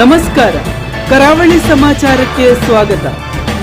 ನಮಸ್ಕಾರ. ಕರಾವಳಿ ಸಮಾಚಾರಕ್ಕೆ ಸ್ವಾಗತ.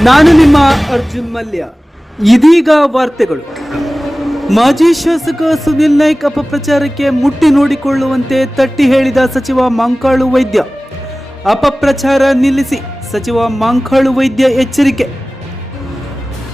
ನಾನು ನಿಮ್ಮ ಅರ್ಜುನ್ ಮಲ್ಯ. ಇದೀಗ ವಾರ್ತೆಗಳು. ಮಾಜಿ ಶಾಸಕ ಸುನಿಲ್ ನಾಯ್ಕ್ ಅಪಪ್ರಚಾರಕ್ಕೆ ಮುಟ್ಟಿ ನೋಡಿಕೊಳ್ಳುವಂತೆ ತಟ್ಟಿ ಹೇಳಿದ ಸಚಿವ ಮಾಂಕಾಳು ವೈದ್ಯ. ಅಪಪ್ರಚಾರ ನಿಲ್ಲಿಸಿ ಸಚಿವ ಮಾಂಕಾಳು ವೈದ್ಯ ಎಚ್ಚರಿಕೆ.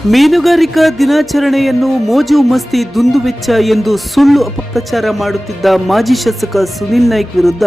ಮೀನುಗಾರಿಕಾ ದಿನಾಚರಣೆಯನ್ನು ಮೋಜು ಮಸ್ತಿ ದುಂದುವೆಚ್ಚ ಎಂದು ಸುಳ್ಳು ಅಪಪ್ರಚಾರ ಮಾಡುತ್ತಿದ್ದ ಮಾಜಿ ಶಾಸಕ ಸುನಿಲ್ ನಾಯ್ಕ್ ವಿರುದ್ಧ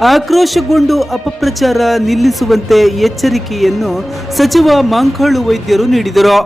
ಆಕ್ರೋಶಗೊಂಡು ಅಪಪ್ರಚಾರ ನಿಲ್ಲಿಸುವಂತೆ ಎಚ್ಚರಿಕೆಯನ್ನು ಸಚಿವ ಮಾಂಕಾಳು ವೈದ್ಯರು ನೀಡಿದರು.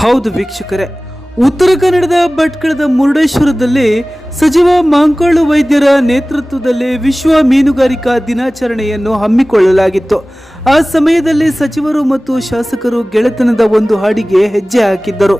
ಹೌದು ವೀಕ್ಷಕರೇ, ಉತ್ತರ ಕನ್ನಡದ ಭಟ್ಕಳದ ಮುರುಡೇಶ್ವರದಲ್ಲಿ ಸಚಿವ ಮಾಂಕಾಳು ವೈದ್ಯರ ನೇತೃತ್ವದಲ್ಲಿ ವಿಶ್ವ ಮೀನುಗಾರಿಕಾ ದಿನಾಚರಣೆಯನ್ನು ಹಮ್ಮಿಕೊಳ್ಳಲಾಗಿತ್ತು. ಆ ಸಮಯದಲ್ಲಿ ಸಚಿವರು ಮತ್ತು ಶಾಸಕರು ಗೆಳೆತನದ ಒಂದು ಹಾಡಿಗೆ ಹೆಜ್ಜೆ ಹಾಕಿದ್ದರು.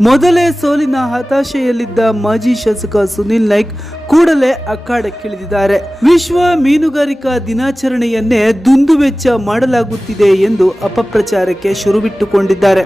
ಮೊದಲೇ ಸೋಲಿನ ಹತಾಶೆಯಲ್ಲಿದ್ದ ಮಾಜಿ ಶಾಸಕ ಸುನಿಲ್ ನಾಯ್ಕ್ ಕೂಡಲೇ ಅಖಾಡಕ್ಕಿಳಿದಿದ್ದಾರೆ. ವಿಶ್ವ ಮೀನುಗಾರಿಕಾ ದಿನಾಚರಣೆಯನ್ನೇ ದುಂದುವೆಚ್ಚ ಮಾಡಲಾಗುತ್ತಿದೆ ಎಂದು ಅಪಪ್ರಚಾರಕ್ಕೆ ಶುರುವಿಟ್ಟುಕೊಂಡಿದ್ದಾರೆ.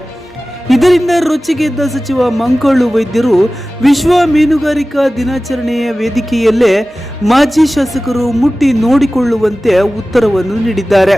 ಇದರಿಂದ ರೊಚ್ಚಿಗೆದ್ದ ಸಚಿವ ಮಂಕೋಳು ವೈದ್ಯರು ವಿಶ್ವ ಮೀನುಗಾರಿಕಾ ದಿನಾಚರಣೆಯ ವೇದಿಕೆಯಲ್ಲೇ ಮಾಜಿ ಶಾಸಕರು ಮುಟ್ಟಿ ನೋಡಿಕೊಳ್ಳುವಂತೆ ಉತ್ತರವನ್ನು ನೀಡಿದ್ದಾರೆ.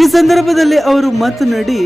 ಈ ಸಂದರ್ಭದಲ್ಲಿ ಅವರು ಮಾತನಾಡಿ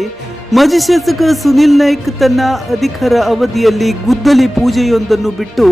ಮಾಜಿ ಶಾಸಕ ಸುನಿಲ್ ನಾಯ್ಕ್ ತನ್ನ ಅಧಿಕಾರ ಅವಧಿಯಲ್ಲಿ ಗುದ್ದಲಿ ಪೂಜೆಯೊಂದನ್ನು ಬಿಟ್ಟು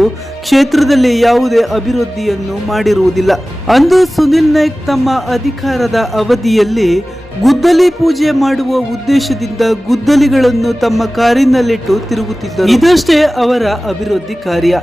ಕ್ಷೇತ್ರದಲ್ಲಿ ಯಾವುದೇ ಅಭಿವೃದ್ಧಿಯನ್ನು ಮಾಡಿರುವುದಿಲ್ಲ. ಅಂದು ಸುನಿಲ್ ನಾಯ್ಕ್ ತಮ್ಮ ಅಧಿಕಾರದ ಅವಧಿಯಲ್ಲಿ ಗುದ್ದಲಿ ಪೂಜೆ ಮಾಡುವ ಉದ್ದೇಶದಿಂದ ಗುದ್ದಲಿಗಳನ್ನು ತಮ್ಮ ಕಾರಿನಲ್ಲಿಟ್ಟು ತಿರುಗುತ್ತಿದ್ದರು. ಇದಷ್ಟೇ ಅವರ ಅಭಿವೃದ್ಧಿ ಕಾರ್ಯ.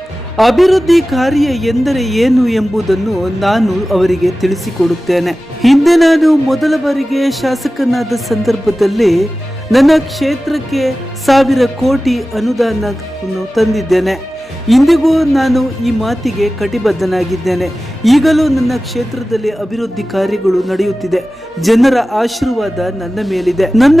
ಅಭಿವೃದ್ಧಿ ಕಾರ್ಯ ಎಂದರೆ ಏನು ಎಂಬುದನ್ನು ನಾನು ಅವರಿಗೆ ತಿಳಿಸಿಕೊಡುತ್ತೇನೆ. ಹಿಂದೆ ನಾನು ಮೊದಲ ಬಾರಿಗೆ ಶಾಸಕನಾದ ಸಂದರ್ಭದಲ್ಲಿ ನನ್ನ ಕ್ಷೇತ್ರಕ್ಕೆ ಸಾವಿರ ಕೋಟಿ ಅನುದಾನವನ್ನು ತಂದಿದ್ದೇನೆ. ಇಂದಿಗೂ ನಾನು ಈ ಮಾತಿಗೆ ಕಟಿಬದ್ಧನಾಗಿದ್ದೇನೆ. ಈಗಲೂ ನನ್ನ ಕ್ಷೇತ್ರದಲ್ಲಿ ಅಭಿವೃದ್ಧಿ ಕಾರ್ಯಗಳು ನಡೆಯುತ್ತಿದೆ. ಜನರ ಆಶೀರ್ವಾದ ನನ್ನ ಮೇಲಿದೆ. ನನ್ನ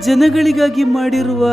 ಜನಗಳಿಗಾಗಿ ಮಾಡಿರುವ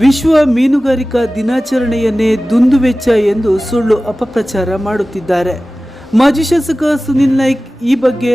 ವಿಶ್ವ ಮೀನುಗಾರಿಕಾ ದಿನಾಚರಣೆಯನ್ನೇ ದುಂದುವೆಚ್ಚ ಎಂದು ಸುಳ್ಳು ಅಪಪ್ರಚಾರ ಮಾಡುತ್ತಿದ್ದಾರೆ. ಮಾಜಿ ಶಾಸಕ ಸುನಿಲ್ ನಾಯ್ಕ್ ಈ ಬಗ್ಗೆ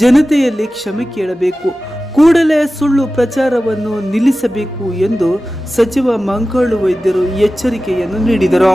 ಜನತೆಯಲ್ಲಿ ಕ್ಷಮೆ ಕೇಳಬೇಕು, ಕೂಡಲೇ ಸುಳ್ಳು ಪ್ರಚಾರವನ್ನು ನಿಲ್ಲಿಸಬೇಕು ಎಂದು ಸಚಿವ ಮಂಕಾಳು ವೈದ್ಯರು ಎಚ್ಚರಿಕೆಯನ್ನು ನೀಡಿದರು.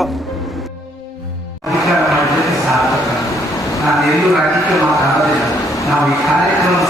ನಾವು ಈ ಕಾರ್ಯಕ್ರಮದ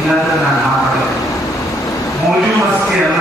ಇಲ್ಲಾಂದ್ರೆ ನಾನು ಹಾಕಿದೆ ಮೋಜು ಮಸ್ತಿ ಅಲ್ಲ.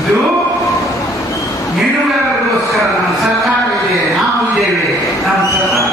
ಇದು ನಮ್ಮ ಸರ್ಕಾರ ಇದೆ ನಾವು ಇದ್ದೇವೆ. ನಮ್ಮ ಸರ್ಕಾರ.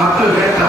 ಮಕ್ಕಳು ಹೇಳ್ತಾ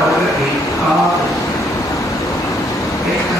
ಎಷ್ಟು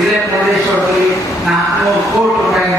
ಇದೇ ಮುರುಡೇಶ್ವರದಲ್ಲಿ ನಾಲ್ಕುನೂರು ಕೋಟಿ ರೂಪಾಯಿ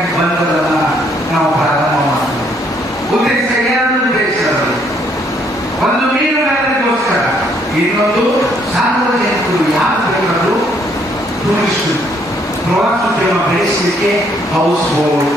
ಬೆಳೆಸಲಿಕ್ಕೆ ಹೌಸ್ ಬೋಟ್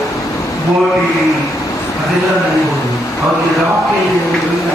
ಬೋಟಿಂಗ್ ಅದೆಲ್ಲ ನಡೆಯಬಹುದು ಅವ್ರಿಗೆ ರಾಕ್ ಇರುವುದರಿಂದ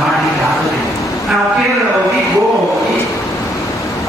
ಮಾಡಲಿಕ್ಕೆ ಆಗೋದಿಲ್ಲ ನಾವು ಕೇರಳ ಹೋಗಿ ಗೋವಾ ಹೋಗಿ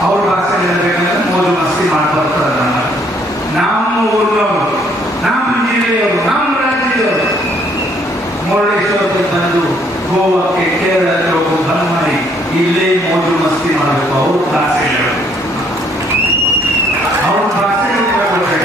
ಅವ್ರ ಭಾಷೆಯಲ್ಲಿ ಹೇಳ್ಬೇಕಂದ್ರೆ ಮೋಜು ಮಸ್ತಿ ಮಾಡ್ಬರ್ತಾರೆ ನಮ್ಮ ನಮ್ಮ ಊರಿನವರು ನಮ್ಮ ಜಿಲ್ಲೆಯವರು ನಮ್ಮ ರಾಜ್ಯದವರು ಮುರುಡೇಶ್ವರದಲ್ಲಿ ಬಂದು ಗೋವಾಕ್ಕೆ ಕೇರಳಕ್ಕೆ ಹೋಗಿ ಬಂದ್ ಮಾಡಿ ಇಲ್ಲೇ ಮೋಜು ಮಸ್ತಿ ಮಾಡಬೇಕು ಅವ್ರ ಭಾಷೆ ಹೇಳಬೇಕು ಅವ್ರ ಭಾಷೆ ಹೇಳ್ಬೇಕಾದ್ರೆ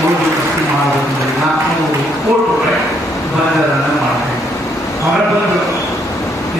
ಮೋಜು ಮಸ್ತಿ ಮಾಡೋದ್ರಲ್ಲಿ ನಾಲ್ಕುನೂರು ಕೋಟಿ ರೂಪಾಯಿ ಬಂದರನ್ನು ಮಾಡ್ಬೇಕು ಅವರ ಬಂದರು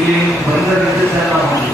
ಇಲ್ಲಿ ಬಂದರಿದ್ದೆಲ್ಲ ಮಾಡಿ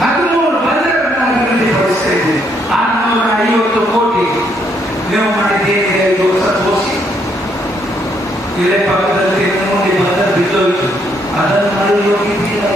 ಹದಿಮೂರು ಬಂದರನ್ನು ಅಭಿವೃದ್ಧಿ ಪಡಿಸ್ತಾ ಇದ್ದೀವಿ ಆರ್ನೂರ ಐವತ್ತು ಕೋಟಿ ನೀವು ಮಾಡಿದ್ದೇನೆ ಐದು ವರ್ಷ ತೋರಿಸಿ. ಇಲ್ಲೇ ಪಕ್ಕದಲ್ಲಿ ನೋಡಿ ಬಂದ ಬಿದ್ದೋಯ್ತು. ಅದನ್ನು ಮಾಡಿ ಹೋಗಿದ್ದೀರಾ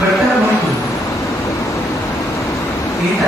ಕಟ್ಟ ಬಂತು. ಇಂಥ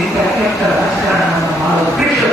ಇಂಥ ಕೆಟ್ಟ ರಾಜಕಾರಣವನ್ನು ಮಾಡುವ ಬಿಟ್ಟು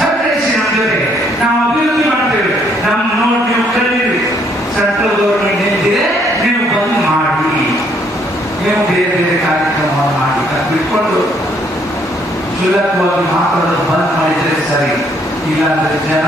ಸಂಗ್ರಹಿಸಿ ನಮ್ಮ ಜೊತೆ. ನಾವು ಅಭಿವೃದ್ಧಿ ಮಾಡ್ತೇವೆ. ನಮ್ಮ ನೋಡಿ ನೀವು ಕಲೀರಿ ಸೆಂಟ್ರಲ್ ಗೌರ್ಮೆಂಟ್ ಏನಿದೆ ನೀವು ಬಂದು ಮಾಡಿ. ನೀವು ಬೇರೆ ಬೇರೆ ಕಾರ್ಯಕ್ರಮ ಮಾಡಿ. ಅದು ಬಿಟ್ಕೊಂಡು ಕ್ಷುಲ್ಲಕವಾಗಿ ಮಾತಾಡೋದು ಬಂದ್ ಮಾಡಿದ್ರೆ ಸರಿ. ಇಲ್ಲಾಂದ್ರೆ ಜನ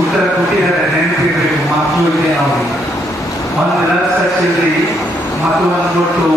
ಉತ್ತರ ಕೊಟ್ಟಿದ್ದಾರೆ. ನೆನಪಿರಬೇಕು. ಮಕ್ಕಳು ಇದೆ ಅವ್ರಿಗೆ ಒಂದು ಲಕ್ಷ ಸಚಿವರಿ ಮತ್ತು ಒಂದು ಕೊಟ್ಟು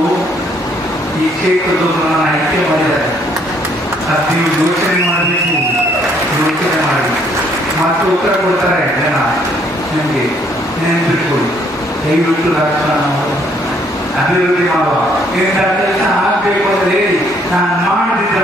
ಈ ಕ್ಷೇತ್ರದ ಆಯ್ಕೆ ಮಾಡಿದ್ದಾರೆ. ಅದು ನೀವು ಯೋಚನೆ ಮಾಡಬೇಕು. ಯೋಚನೆ ಮಾಡಿ. ಮತ್ತು ಉತ್ತರ ಕೊಡ್ತಾರೆ ಜನ. వచ్చిందంటే నేను పెట్టుకోండి ఏ గుర్తు రాష్ట్రాలు అభివృద్ధి మావా ఏంటంటే ఆగిపోతుంది నా నాడిద్ద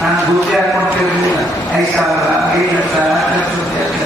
ನನ್ನ ಗುರುತಿ ಹಾಕೊಂಡಿರಲಿಲ್ಲ ಐದು ಸಾವಿರ ಐದು ಲಕ್ಷ ಹತ್ತು ಲಕ್ಷ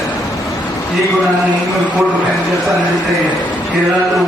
ಈಗ ನಾನು ಇನ್ನೂರು ಕೋಟಿ ರೂಪಾಯಿ ಕೆಲಸ ನಡೀತಾ ಇದೆ ಎಲ್ಲರೂ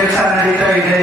ಕೆಲಸ ನಡೀತಾ ಇದೆ.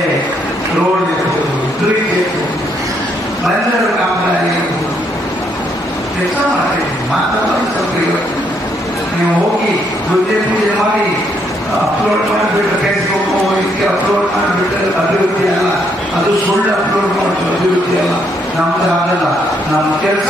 ರೋಡ್ ಇರ್ಬೋದು ಬ್ರಿಡ್ಜ್ ಇರ್ಬೋದು ಬಂದರು ಕಾಮಗಾರಿ ಕೆಲಸ ಮಾಡ್ತಾ ಇದ್ದೀನಿ ಮಾತಾಡೋದು ನೀವು ಹೋಗಿ ಪೂಜೆ ಪೂಜೆ ಮಾಡಿ ಅಪ್ಲೋಡ್ ಮಾಡಿಬಿಟ್ಟು ಫೇಸ್ಬುಕ್ ಇದಕ್ಕೆ ಅಪ್ಲೋಡ್ ಮಾಡಿಬಿಟ್ಟು ಅಭಿವೃದ್ಧಿ ಅಲ್ಲ. ಅದು ಸುಳ್ಳು ಅಪ್ಲೋಡ್ ಮಾಡೋದು ಅಭಿವೃದ್ಧಿ ಅಲ್ಲ. ನಮ್ದು ಆಗಲ್ಲ. ನಮ್ಮ ಕೆಲಸ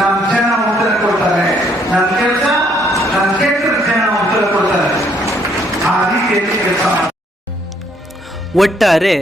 ನಮ್ಮ ಜನ ಉತ್ತರ ಕೊಡ್ತಾರೆ. ಒಟ್ಟಾರೆ,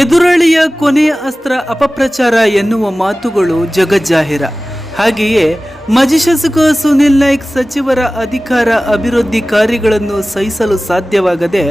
ಎದುರಳಿಯ ಕೊನೆಯ ಅಸ್ತ್ರ ಅಪಪ್ರಚಾರ ಎನ್ನುವ ಮಾತುಗಳು ಜಗಜ್ಜಾಹಿರ. ಹಾಗೆಯೇ ಮಾಜಿ ಶಾಸಕ ಸುನಿಲ್ ನಾಯ್ಕ್ ಸಚಿವರ ಅಧಿಕಾರ ಅಭಿವೃದ್ಧಿ ಕಾರ್ಯಗಳನ್ನು ಸಹಿಸಲು ಸಾಧ್ಯವಾಗದೆ,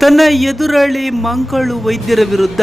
ತನ್ನ ಎದುರಾಳಿ ಮಾಂಕಾಳು ವೈದ್ಯರ ವಿರುದ್ಧ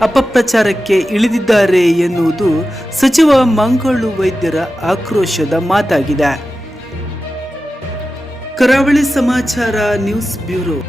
ಅಪಪ್ರಚಾರಕ್ಕೆ ಇಳಿದಿದ್ದಾರೆ ಎನ್ನುವುದು ಸಚಿವ ಮಾಂಕಾಳು ವೈದ್ಯರ ಆಕ್ರೋಶದ ಮಾತಾಗಿದೆ. ಕರಾವಳಿ ಸಮಾಚಾರ ನ್ಯೂಸ್ ಬ್ಯೂರೋ.